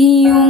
い用。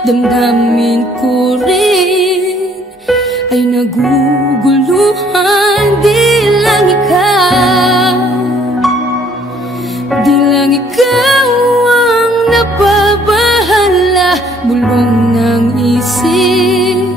Damdamin ko rin Ay naguguluhan. Di lang ikaw Di lang ikaw ang napabahala Bulong ng isip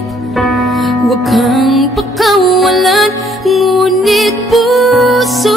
Huwag kang pakawalan. Ngunit puso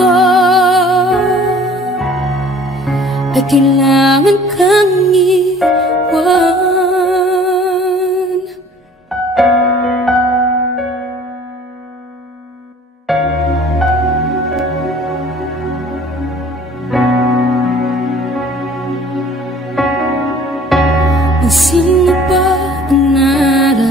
ko Ay kailangan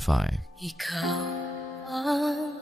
2005. Ikaw ang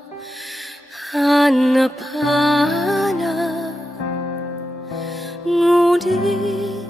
hanap-hanap Ngunit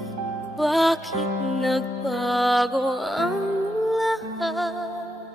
bakit nagbago ang lahat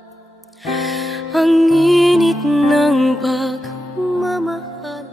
Ang init ng pagmamahal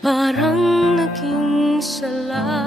Parang naging salat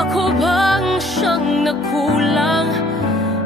Ako bang siyang nakulang?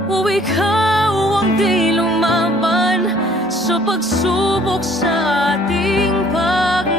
O ikaw ang di lumaban Sa pagsubok sa ating pag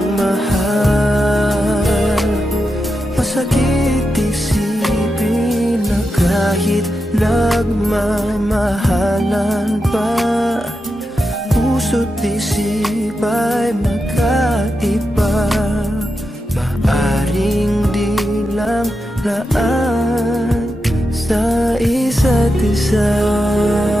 desire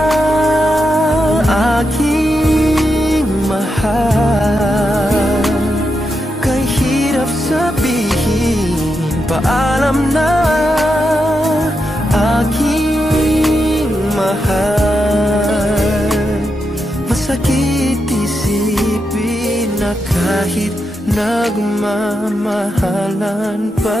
pa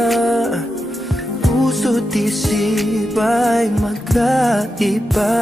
Puso't isip ay magkaiba.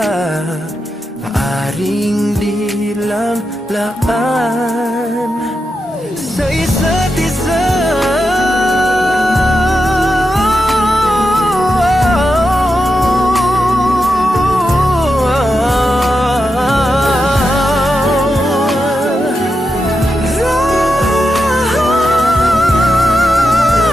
Maaring di lang laan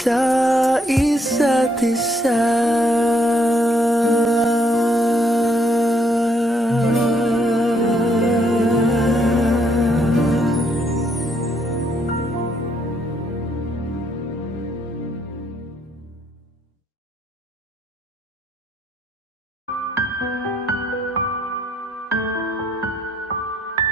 sa isa't isa.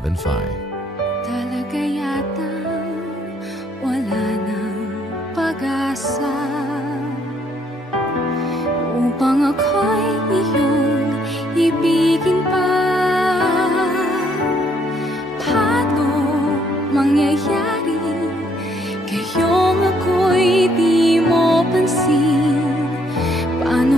775.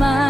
my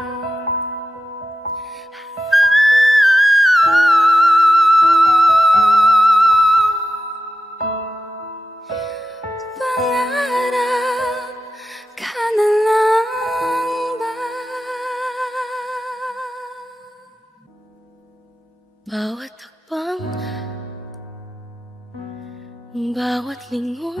lingon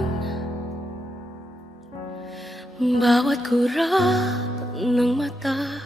Bawat kurap ng mata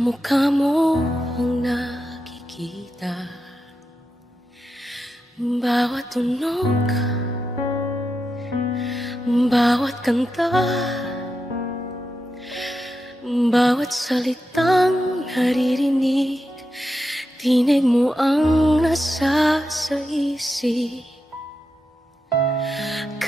Mukha mo ang nakikita. Bawat tunog Bawat kanta Bawat salitang naririnig Tinig mo ang nasa sa isip.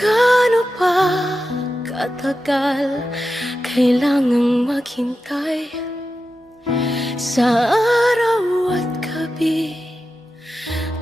Gaano pa katagal kailangang maghintay Sa araw at gabi?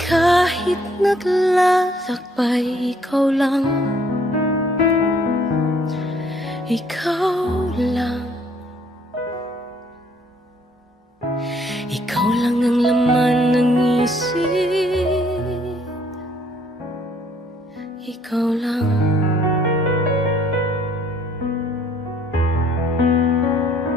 Kahit naglalakbay ikaw lang. Ikaw lang.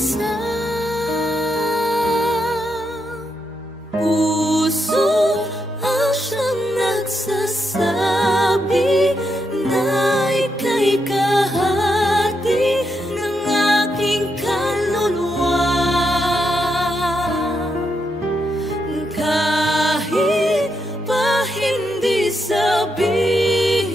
sun.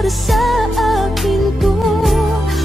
para sa akin to.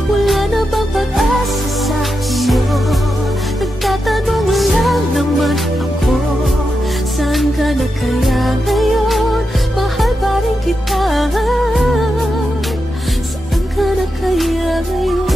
Wala na bang pag-asa sa iyo? Nagtatanong lang naman ako Saan ka na kaya ngayon? Mahal pa rin kita. Saan ka na kaya ngayon?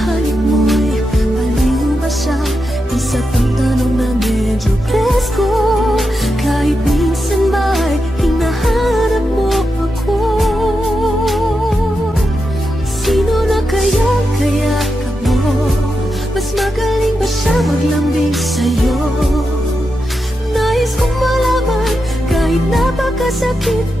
sakit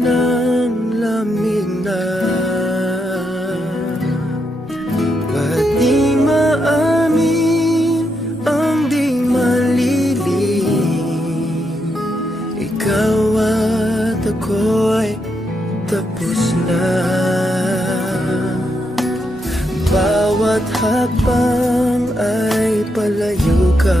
bawat hakbang ay palayo ka.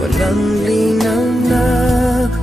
Walang linaw na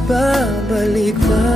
babalik pa.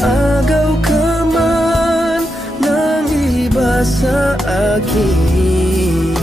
Agaw ka man ng iba sa akin.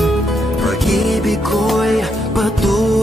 Pag-ibig ko'y patuloy.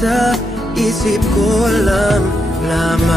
sa isip ko lang lamang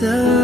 So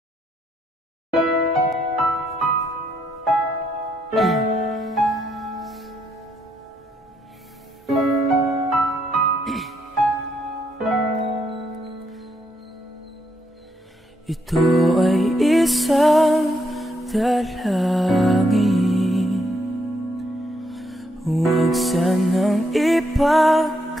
sanang ipagkait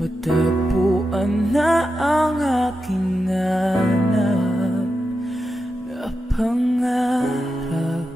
Matagpuan na ang aking hanap Na pangarap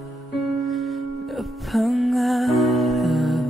Na pangarap.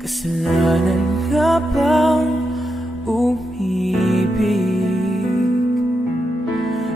Kasalanan nga bang umibig?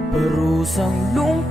Parusang lungkot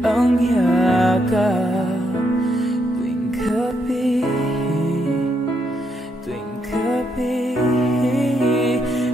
ang yakap. Tuwing gabi Tuwing gabi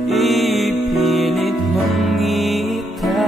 Ipilit mangita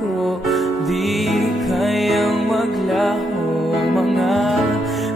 ko Di kayang maglaho ang mga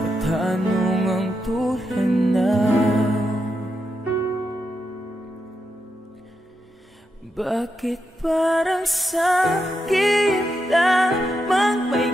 katanungang tulad na. Bakit parang sakit lamang may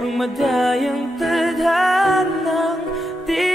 Ang madayang tadhanang di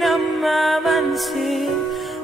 namamansin.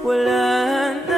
Wala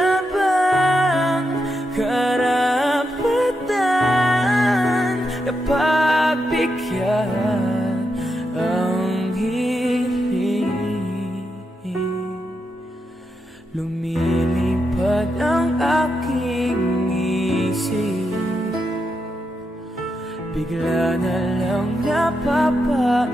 Bigla na lang napapailing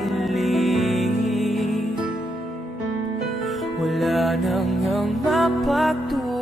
Wala nang ang mapagtuunan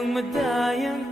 Ang madayang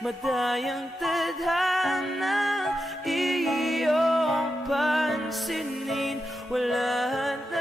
Madayang tadhana iyong pansinin Wala na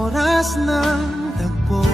oras ng tagpo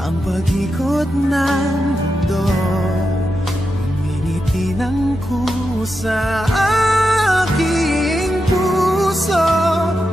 Ang pag-ikot ng mundo Umingiti ng kusa aking puso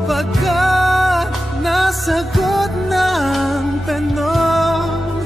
Pagkat nasagot ng tanong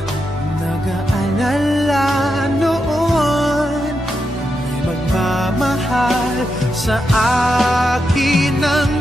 Nag-aalala noon May magmamahal sa akin ng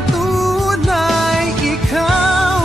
Ikaw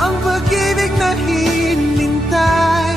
ang pag-ibig na hinintay.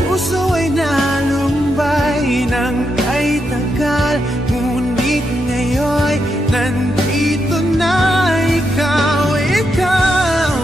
Puso ay nalumbay ng kay tagal Ngunit ngayon nandito na ikaw Ikaw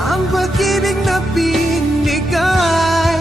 ang pag-ibig na binigay.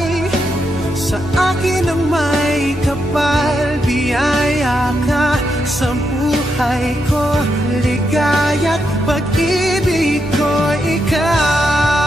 Sa akin ang may kapal Biyaya ka sa buhay ko ko ikaw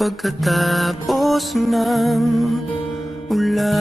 Pagkatapos ng ulan.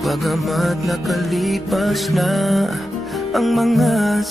Bagamat nakalipas na ang mga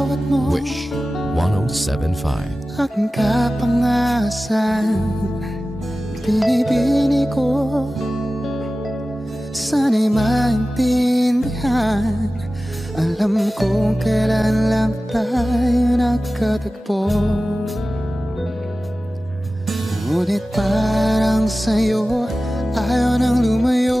Ngunit parang sa'yo Ayaw nang lumayo.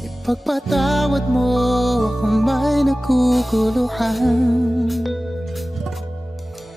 Ipagpatawad mo Kung may nakukuluhan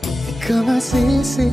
Ikaw masisi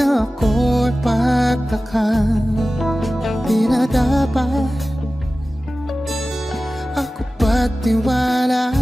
Na ako'y pagtakan. Di na dapat Ako patiwalaan.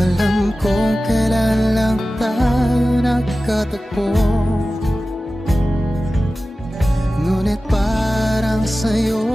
Alam kong kailan lang tayo nagkatagpo. Ngunit parang sa'yo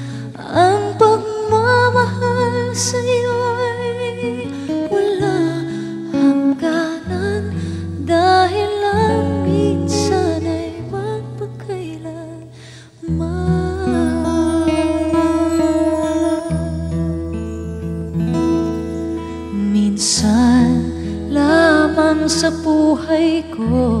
lamang sa buhay ko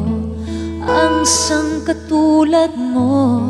Ang sangkatulad mo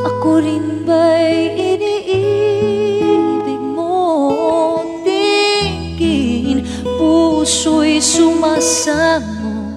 Ako rin ba'y iniibig mo? Tingin, puso'y sumasamo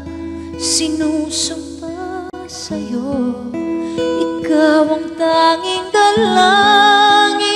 Sinusumpa sa'yo Ikaw ang tanging dalangin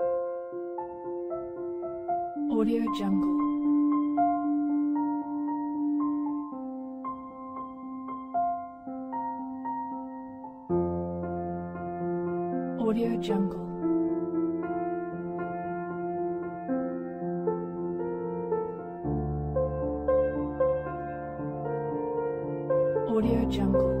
Audio Jungle.